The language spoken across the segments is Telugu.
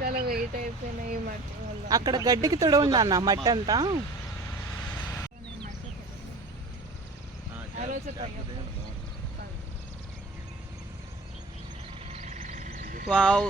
చాలా వెయిట్ అయిపోయినాయి మట్టి వల్ల. అక్కడ గడ్డికి తొడవండి అన్న? మట్టి అంతా? ఆ రోజు వావ్.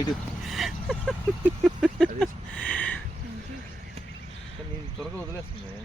ఇటు.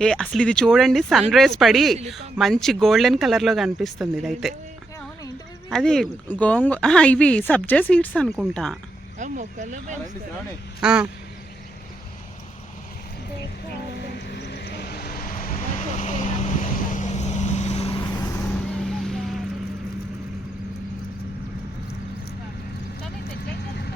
ఏ అసలు ఇది చూడండి సన్ రైజ్ పడి మంచి గోల్డెన్ కలర్లో కనిపిస్తుంది అవును ఏంటిది అది గోంగు ఇవి సబ్జా సీడ్స్ అనుకుంటా.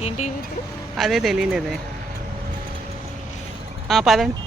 ఏంటి అదే తెలియలేదే. ఆ, పదండి.